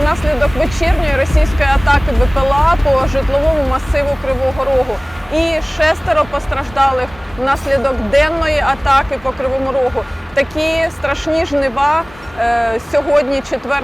внаслідок вечірньої російської атаки БПЛА по житловому масиву Кривого Рогу. І шестеро постраждалих внаслідок денної атаки по Кривому Рогу. Такі страшні жнива е, сьогодні, 4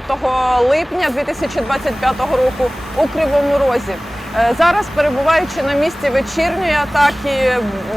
липня 2025 року, у Кривому Розі. Е, Зараз, перебуваючи на місці вечірньої атаки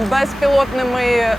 безпілотними е,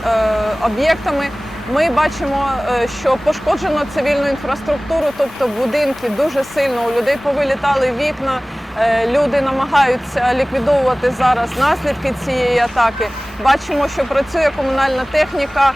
об'єктами, ми бачимо, е, що пошкоджено цивільну інфраструктуру, тобто будинки дуже сильно у людей повилітали вікна. Е, Люди намагаються ліквідовувати зараз наслідки цієї атаки. Бачимо, що працює комунальна техніка.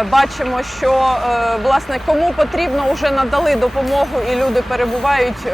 е, Бачимо, що власне кому потрібно вже надали допомогу, і люди перебувають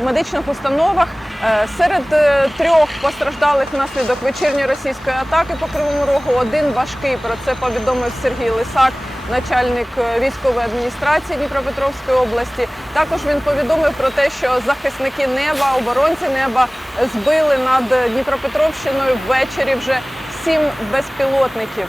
у медичних установах. Е, Серед е, трьох постраждалих внаслідок вечірньої російської атаки по Кривому Рогу один важкий. Про це повідомив Сергій Лисак, начальник е, військової адміністрації Дніпропетровської області. Також він повідомив про те, що захисники неба, оборонці неба збили над Дніпропетровщиною ввечері вже сім безпілотників.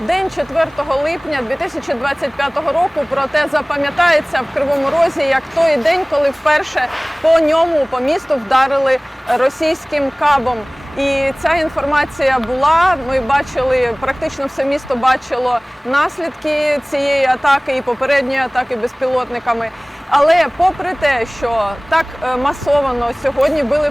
День 4 липня 2025 року, проте запам'ятається в Кривому Розі як той день, коли вперше по ньому по місту вдарили російським кабом. І ця інформація була. Ми бачили, практично все місто бачило наслідки цієї атаки і попередньої атаки безпілотниками. Але попри те, що так е, масовано сьогодні били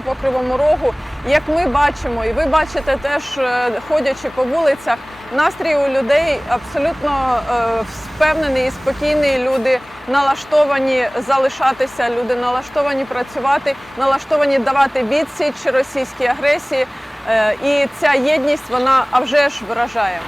по кривому рогу, як ми бачимо, і ви бачите теж е, ходячи по вулицях, настрій у людей абсолютно е, впевнений і спокійний. Люди налаштовані залишатися, люди налаштовані працювати, налаштовані давати відсіч російській агресії. Е, І ця єдність вона а вже ж вражає.